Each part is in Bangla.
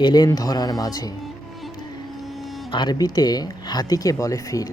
এলেন ধরার মাঝে। আরবিতে হাতিকে বলে ফিল।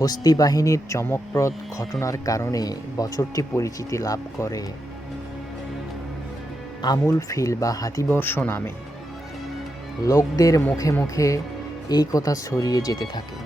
হস্তি বাহিনীর চমকপ্রদ ঘটনার কারণে বছরটি পরিচিতি লাভ করে। আমুল ফিল বা হাতিবর্ষ নামে। লোকদের মুখে মুখে এই কথা ছড়িয়ে যেতে থাকে।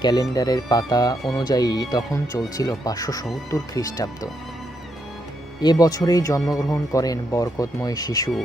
ক্যালেন্ডারের পাতা অনুযায়ী তখন চলছিল পাঁচশো সত্তর খ্রিস্টাব্দ। এ বছরেই জন্মগ্রহণ করেন বরকতময় শিশু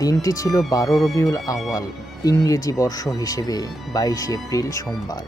দিনটি ছিল বারো রবিউল আওয়াল ইংরেজি বর্ষ হিসেবে বাইশে এপ্রিল সোমবার।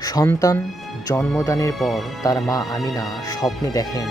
সন্তান জন্মদানের পর তার মা আমিনা স্বপ্নে দেখেন,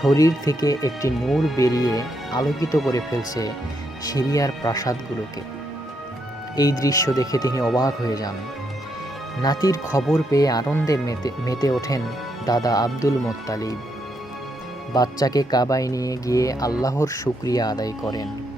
শরীর থেকে একটি নূর বেরিয়ে আলোকিত করে ফেলছে সিরিয়ার প্রাসাদগুলোকে। এই দৃশ্য দেখে তিনি অবাক হয়ে যান। নাতির খবর পেয়ে আনন্দে মেতে মেতে ওঠেন দাদা আব্দুল মোত্তালিব। বাচ্চাকে কাবায় নিয়ে গিয়ে আল্লাহর শুক্রিয়া আদায় করেন।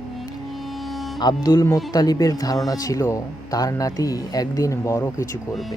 আব্দুল মোত্তালিবের ধারণা ছিল, তার নাতি একদিন বড় কিছু করবে।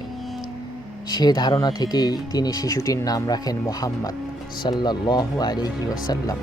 সে ধারণা থেকেই তিনি শিশুটির নাম রাখেন মোহাম্মদ সাল্লাল্লাহু আলাইহি ওয়াসাল্লাম,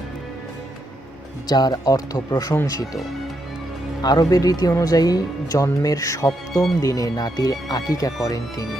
যার অর্থ প্রশংসিত। আরবের রীতি অনুযায়ী জন্মের সপ্তম দিনে নাতির আকিকা করেন তিনি।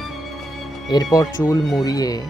এরপর চুল মুড়িয়ে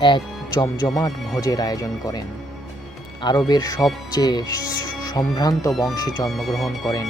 এক জমজমাট ভোজের আয়োজন করেন। আরবের সবচেয়ে সম্ভ্রান্ত বংশে জন্মগ্রহণ করেন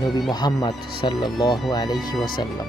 নবী মোহাম্মদ সাল্লাহ আলহি ওয়াসাল্লাম।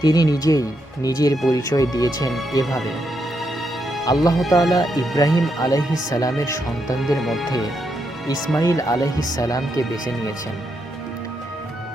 তিনি নিজেই নিজের পরিচয় দিয়েছেন এভাবে। আল্লাহ তাআলা ইব্রাহিম আলাইহিস সালামের সন্তানদের মধ্যে ইসমাইল আলাইহিস সালামকে বেছে নিয়েছেন।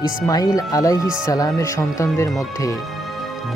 ইসমাইল আলাইহিস সালামের সন্তানদের মধ্যে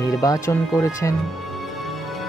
নির্বাচন করেছেন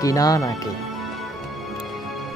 কিনানাকে।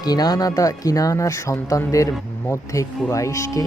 কিনানা তা কিনানার সন্তানদের মধ্যে কুরাইশকে,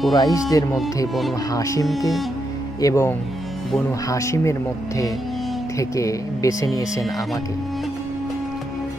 কুরাইশদের মধ্যে বনু হাসিমকে এবং বনু হাসিমের মধ্যে থেকে বেছে নিয়েছেন আমাকে।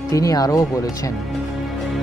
তিনি আরও বলেছেন,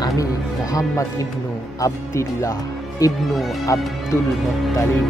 আমি মোহাম্মদ ইবনু আবদুল্লাহ ইবনু আব্দুল মোত্তালিব।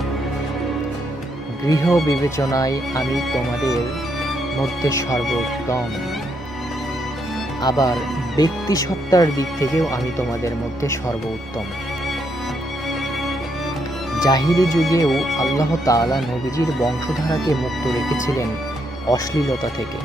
গৃহ বিবেচনায় আমি তোমাদের মধ্যে সর্বোত্তম। আবার ব্যক্তি সত্তার দিক থেকেও আমি তোমাদের মধ্যে সর্বোত্তম। জাহিরি যুগেও আল্লাহ তাআলা নবীজির বংশধারাকে মুক্ত রেখেছিলেন অশ্লীলতা থেকে।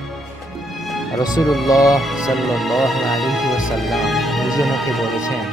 রসুল্লাহ সাল্লাহ আলিহি ওসাল্লাম নিজে মুখে বলেছেন,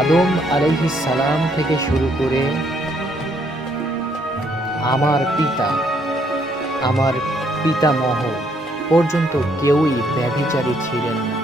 আদম আলাইহিস সালাম থেকে শুরু করে আমার পিতা, আমার পিতামহ পর্যন্ত কেউই ব্যভিচারী ছিলেন না।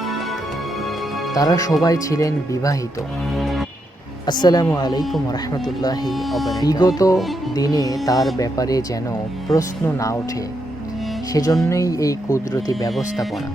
তারা সবাই ছিলেন বিবাহিত। আসসালামু আলাইকুম রহমতুল্লাহি বিগত দিনে তার ব্যাপারে যেন প্রশ্ন না ওঠে, সেজন্যই এই কুদরতি ব্যবস্থাপনা।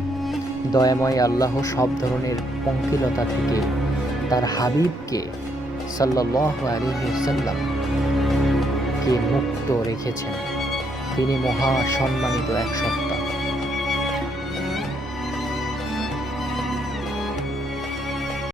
দয়াময় আল্লাহ সব ধরনের পঙ্কিলতা থেকে তার হাবিবকে সাল্লাহ কে মুক্ত রেখেছেন। তিনি মহা সম্মানিত এক সত্তা।